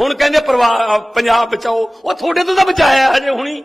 ਹੁਣ ਕਹਿੰਦੇ ਪਰਿਵਾਰ ਪੰਜਾਬ ਬਚਾਓ। ਉਹ ਤੁਹਾਡੇ ਤੋਂ ਤਾਂ ਬਚਾਇਆ ਹਜੇ ਹੁਣੀ।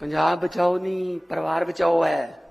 ਪੰਜਾਬ ਬਚਾਓ ਨਹੀਂ, ਪਰਿਵਾਰ ਬਚਾਓ ਹੈ।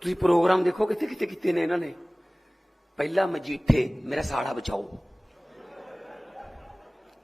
ਤੁਸੀਂ ਪ੍ਰੋਗਰਾਮ ਦੇਖੋ ਕਿੱਥੇ ਕਿੱਥੇ ਕੀਤੇ ਨੇ ਇਹਨਾਂ ਨੇ। ਪਹਿਲਾ ਮਜੀਠੇ, ਮੇਰਾ ਸਾੜਾ ਬਚਾਓ।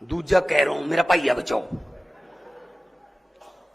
ਦੂਜਾ ਕੈਰੋਂ, ਮੇਰਾ ਭਾਈਆ ਬਚਾਓ।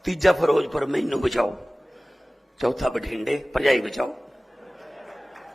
ਤੀਜਾ ਫਿਰੋਜ਼ਪੁਰ, ਮੈਨੂੰ ਬਚਾਓ। ਚੌਥਾ ਬਠਿੰਡੇ, ਭਰਜਾਈ ਬਚਾਓ।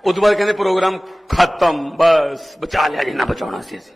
ਉਦੋਂ ਬਾਅਦ ਕਹਿੰਦੇ ਪ੍ਰੋਗਰਾਮ ਖਤਮ, ਬਸ, ਬਚਾ ਲਿਆ ਜਿੰਨਾ ਬਚਾਉਣਾ ਸੀ ਅਸੀਂ।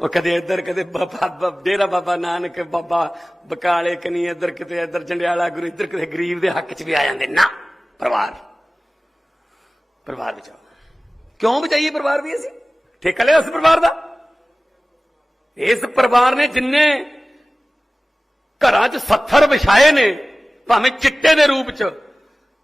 ਉਹ ਕਦੇ ਇੱਧਰ, ਕਦੇ ਬਾਬਾ ਡੇਰਾ ਬਾਬਾ ਨਾਨਕ, ਬਾਬਾ ਬਕਾਲੇ ਕਨੀ ਇੱਧਰ ਕਿਤੇ, ਇੱਧਰ ਜੰਡਿਆਲਾ ਗੁਰੂ, ਇੱਧਰ ਕਿਤੇ ਗਰੀਬ ਦੇ ਹੱਕ 'ਚ ਵੀ ਆ ਜਾਂਦੇ। ਨਾ, ਪਰਿਵਾਰ। ਪਰਿਵਾਰ ਬਚਾਓ। ਕਿਉਂ ਬਚਾਈਏ ਪਰਿਵਾਰ ਵੀ ਅਸੀਂ? ਠੇਕਾ ਲਿਆ ਉਸ ਪਰਿਵਾਰ ਦਾ? ਇਸ ਪਰਿਵਾਰ ਨੇ ਜਿੰਨੇ ਘਰਾਂ 'ਚ ਸੱਥਰ ਵਿਛਾਏ ਨੇ, ਭਾਵੇਂ ਚਿੱਟੇ ਦੇ ਰੂਪ 'ਚ,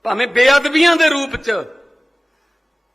ਭਾਵੇਂ ਬੇਅਦਬੀਆਂ ਦੇ ਰੂਪ 'ਚ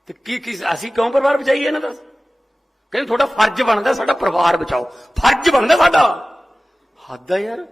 ਤੇ ਕੀ ਕੀ, ਅਸੀਂ ਕਿਉਂ ਪਰਿਵਾਰ ਬਚਾਈਏ ਇਹਨਾਂ ਦਾ? ਕਹਿੰਦੇ ਤੁਹਾਡਾ ਫਰਜ਼ ਬਣਦਾ ਸਾਡਾ ਪਰਿਵਾਰ ਬਚਾਓ। ਫਰਜ਼ ਬਣਦਾ ਸਾਡਾ। ਹੱਦ ਆ ਯਾਰ।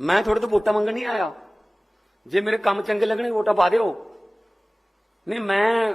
ਮੈਂ ਤੁਹਾਡੇ ਤੋਂ ਵੋਟਾਂ ਮੰਗਣ ਨਹੀਂ ਆਇਆ। ਜੇ ਮੇਰੇ ਕੰਮ ਚੰਗੇ ਲੱਗਣੇ, ਵੋਟਾਂ ਪਾ ਦਿਓ। ਨਹੀਂ, ਮੈਂ,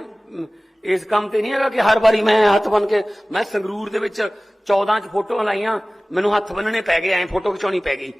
ਇਸ ਕੰਮ ਤੇ ਨਹੀਂ ਹੈਗਾ ਕਿ ਹਰ ਵਾਰੀ ਮੈਂ ਹੱਥ ਬਨ ਕੇ, ਮੈਂ ਸੰਗਰੂਰ ਦੇ ਵਿੱਚ 14 ਚ ਫੋਟੋਆਂ ਲਾਈਆਂ, ਮੈਨੂੰ ਹੱਥ ਬੰਨਣੇ ਪੈ ਗਏ, ਐ ਫੋਟੋ ਖਿਚਾਉਣੀ ਪੈ ਗਈ।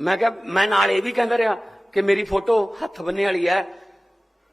ਮੈਂ ਕਿਹਾ, ਮੈਂ ਨਾਲ ਇਹ ਵੀ ਕਹਿੰਦਾ ਰਿਹਾ ਕਿ ਮੇਰੀ ਫੋਟੋ ਹੱਥ ਬੰਨੇ ਵਾਲੀ ਹੈ।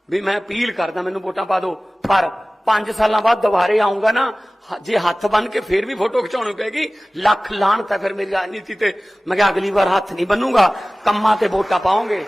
ਵੀ ਮੈਂ ਅਪੀਲ ਕਰਦਾ, ਮੈਨੂੰ ਵੋਟਾਂ ਪਾ ਦਿਓ ਪਰ 5 ਸਾਲਾਂ ਬਾਅਦ ਦੁਬਾਰੇ ਆਉਂਗਾ ਨਾ, ਹ- ਜੇ ਹੱਥ ਬੰਨ ਕੇ ਫੇਰ ਵੀ ਫੋਟੋ ਖਿਚਾਉਣੀ ਪੈਗੀ ਲੱਖ ਲਾਣ ਤਾਂ ਫਿਰ ਮੇਰੀ ਰਾਜਨੀਤੀ ਤੇ ਮੈਂ ਕਿਹਾ ਅਗਲੀ ਵਾਰ ਹੱਥ ਨਹੀਂ ਬੰਨੂਗਾ। ਕੰਮਾਂ ਤੇ ਵੋਟਾਂ ਪਾਉਂਗੇ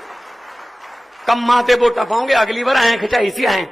ਕੰਮਾਂ ਤੇ ਵੋਟਾਂ ਪਾਉਂਗੇ ਅਗਲੀ ਵਾਰ ਐਂ ਖਿਚਾਈ ਸੀ, ਐਂ।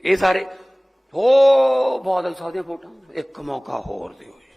ਇਹ ਸਾਰੇ, ਹੋ ਬਾਦਲ ਸਾਹਿਬ ਦੀਆਂ ਫੋਟੋਆਂ ਇੱਕ ਮੌਕਾ ਹੋਰ ਦਿਓ ਜੀ।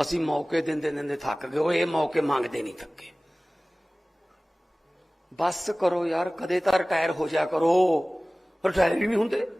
ਅਸੀਂ ਮੌਕੇ ਦਿੰਦੇ ਦਿੰਦੇ ਥੱਕ ਗਏ ਉਹ ਇਹ ਮੌਕੇ ਮੰਗਦੇ ਨਹੀਂ ਥੱਕੇ। ਬਸ ਕਰੋ ਯਾਰ, ਕਦੇ ਤਾਂ ਰਿਟਾਇਰ ਹੋ ਜਾ ਕਰੋ। ਰਿਟਾਇਰ ਵੀ ਨਹੀਂ ਹੁੰਦੇ।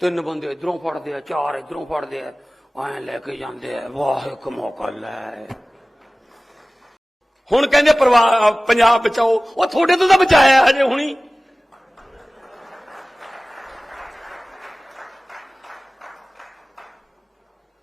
ਤਿੰਨ ਬੰਦੇ ਇਧਰੋਂ ਫੜਦੇ ਆ, ਚਾਰ ਇਧਰੋਂ ਫੜਦੇ ਆ, ਐਂ ਲੈ ਕੇ ਜਾਂਦੇ ਆ, ਵਾਹ, ਇੱਕ ਮੌਕਾ ਲੈ। ਹੁਣ ਕਹਿੰਦੇ ਪਰਿਵਾਰ ਪੰਜਾਬ ਬਚਾਓ। ਉਹ ਤੁਹਾਡੇ ਤੋਂ ਤਾਂ ਬਚਾਇਆ ਹਜੇ ਹੁਣੀ।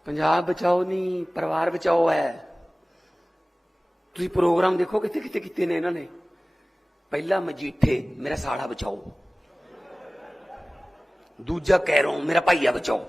ਪੰਜਾਬ ਬਚਾਓ ਨਹੀਂ ਪਰਿਵਾਰ ਬਚਾਓ ਹੈ। ਤੁਸੀਂ ਪ੍ਰੋਗਰਾਮ ਦੇਖੋ ਕਿੱਥੇ ਕਿੱਥੇ ਕੀਤੇ ਨੇ ਇਹਨਾਂ ਨੇ। ਪਹਿਲਾ ਮਜੀਠੇ, ਮੇਰਾ ਸਾੜਾ ਬਚਾਓ। ਦੂਜਾ ਕੈਰੋਂ, ਮੇਰਾ ਭਾਈਆ ਬਚਾਓ।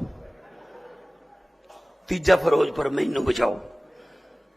ਤੀਜਾ ਫਿਰੋਜ਼ਪੁਰ, ਮੈਨੂੰ ਬਚਾਓ।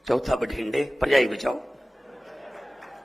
ਚੌਥਾ ਬਠਿੰਡੇ, ਭਰਜਾਈ ਬਚਾਓ।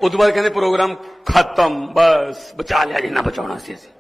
ਉਦੋਂ ਬਾਅਦ ਕਹਿੰਦੇ ਪ੍ਰੋਗਰਾਮ ਖਤਮ, ਬਸ, ਬਚਾ ਲਿਆ ਜਿੰਨਾ ਬਚਾਉਣਾ ਸੀ ਅਸੀਂ।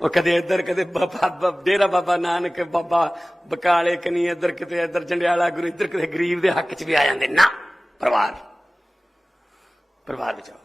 ਉਹ ਕਦੇ ਇੱਧਰ ਕਦੇ ਬਾਬਾ ਬਾਬਾ- ਡੇਰਾ ਬਾਬਾ ਨਾਨਕ, ਬਾਬਾ ਬਕਾਲੇ ਕਨੀ, ਇੱਧਰ ਕਿਤੇ, ਇੱਧਰ ਜੰਡਿਆਲਾ ਗੁਰੂ, ਇੱਧਰ ਕਿਤੇ ਗਰੀਬ ਦੇ ਹੱਕ 'ਚ ਵੀ ਆ ਜਾਂਦੇ। ਨਾ, ਪਰਿਵਾਰ। ਪਰਿਵਾਰ ਬਚਾਓ।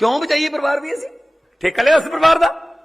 ਕਿਉਂ ਬਚਾਈਏ ਪਰਿਵਾਰ ਵੀ ਅਸੀਂ? ਠੇਕਾ ਲਿਆ ਉਸ ਪਰਿਵਾਰ ਦਾ?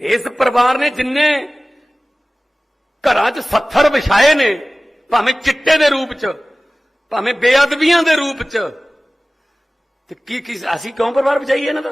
ਇਸ ਪਰਿਵਾਰ ਨੇ ਜਿੰਨੇ ਘਰਾਂ 'ਚ ਸੱਥਰ ਵਿਛਾਏ ਨੇ, ਭਾਵੇਂ ਚਿੱਟੇ ਦੇ ਰੂਪ 'ਚ, ਭਾਵੇਂ ਬੇਅਦਬੀਆਂ ਦੇ ਰੂਪ 'ਚ, ਤੇ ਕੀ ਕੀ ਅਸੀਂ ਕਿਉਂ ਪਰਿਵਾਰ ਬਚਾਈਏ ਇਹਨਾਂ ਦਾ?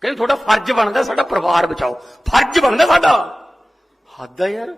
ਕਹਿੰਦੇ ਤੁਹਾਡਾ ਫਰਜ਼ ਬਣਦਾ ਸਾਡਾ ਪਰਿਵਾਰ ਬਚਾਓ। ਫਰਜ਼ ਬਣਦਾ ਸਾਡਾ। ਹੱਦ ਆ ਯਾਰ।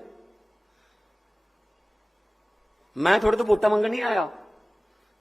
ਮੈਂ ਤੁਹਾਡੇ ਤੋਂ ਵੋਟਾਂ ਮੰਗਣ ਨਹੀਂ ਆਇਆ।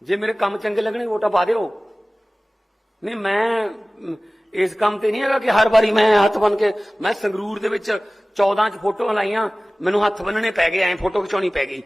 ਜੇ ਮੇਰੇ ਕੰਮ ਚੰਗੇ ਲੱਗਣੇ ਵੋਟਾਂ ਪਾ ਦਿਓ। ਨਹੀਂ, ਮੈਂ, ਇਸ ਕੰਮ ਤੇ ਨਹੀਂ ਹੈਗਾ ਕਿ ਹਰ ਵਾਰੀ ਮੈਂ ਹੱਥ ਬਨ ਕੇ, ਮੈਂ ਸੰਗਰੂਰ ਦੇ ਵਿੱਚ 14 ਚ ਫੋਟੋਆਂ ਲਾਈਆਂ, ਮੈਨੂੰ ਹੱਥ ਬੰਨਣੇ ਪੈ ਗਏ, ਐਂ ਫੋਟੋ ਖਿਚਾਉਣੀ ਪੈ ਗਈ।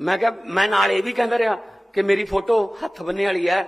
ਮੈਂ ਕਿਹਾ, ਮੈਂ ਨਾਲ ਇਹ ਵੀ ਕਹਿੰਦਾ ਰਿਹਾ ਕਿ ਮੇਰੀ ਫੋਟੋ ਹੱਥ ਬੰਨੇ ਵਾਲੀ ਹੈ,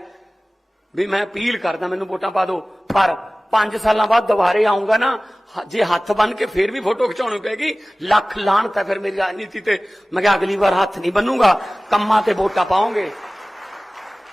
ਵੀ ਮੈਂ ਅਪੀਲ ਕਰਦਾ, ਮੈਨੂੰ ਵੋਟਾਂ ਪਾ ਦਿਓ। ਪਰ 5 ਸਾਲਾਂ ਬਾਅਦ ਦੁਬਾਰੇ ਆਉਂਗਾ ਨਾ ਜੇ ਹੱਥ ਬੰਨ ਕੇ ਫੇਰ ਵੀ ਫੋਟੋ ਖਿਚਾਉਣੀ ਪੈਗੀ ਲੱਖ ਲਾਣ ਤਾਂ ਫਿਰ ਮੇਰੀ ਰਾਜਨੀਤੀ ਤੇ। ਮੈਂ ਕਿਹਾ ਅਗਲੀ ਵਾਰ ਹੱਥ ਨਹੀਂ ਬੰਨੂਗਾ, ਕੰਮਾਂ ਤੇ ਵੋਟਾਂ ਪਾਉਂਗੇ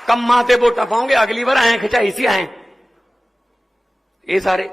ਕੰਮਾਂ ਤੇ ਵੋਟਾਂ ਪਾਉਂਗੇ, ਅਗਲੀ ਵਾਰ ਐਂ ਖਿਚਾਈ ਸੀ, ਐਂ। ਇਹ ਸਾਰੇ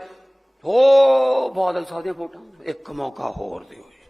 ਹੋ ਬਾਦਲ ਸਾਹਿਬ ਦੀਆਂ ਫੋਟੋਆਂ ਇੱਕ ਮੌਕਾ ਹੋਰ ਦਿਓ ਜੀ।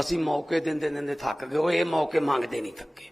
ਅਸੀਂ ਮੌਕੇ ਦਿੰਦੇ ਦਿੰਦੇ ਥੱਕ ਗਏ, ਉਹ ਇਹ ਮੌਕੇ ਮੰਗਦੇ ਨਹੀਂ ਥੱਕੇ।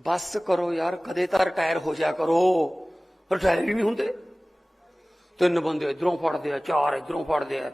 ਬਸ ਕਰੋ ਯਾਰ, ਕਦੇ ਤਾਂ ਰਿਟਾਇਰ ਹੋ ਜਾ ਕਰੋ। ਰਿਟਾਇਰ ਵੀ ਨਹੀਂ ਹੁੰਦੇ। ਤਿੰਨ ਬੰਦੇ ਇਧਰੋਂ ਫੜਦੇ ਆ, ਚਾਰ ਇਧਰੋਂ ਫੜਦੇ ਆ,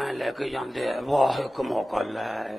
ਐਂ ਲੈ ਕੇ ਜਾਂਦੇ ਆ, ਵਾਹ, ਇੱਕ ਮੌਕਾ ਲੈ।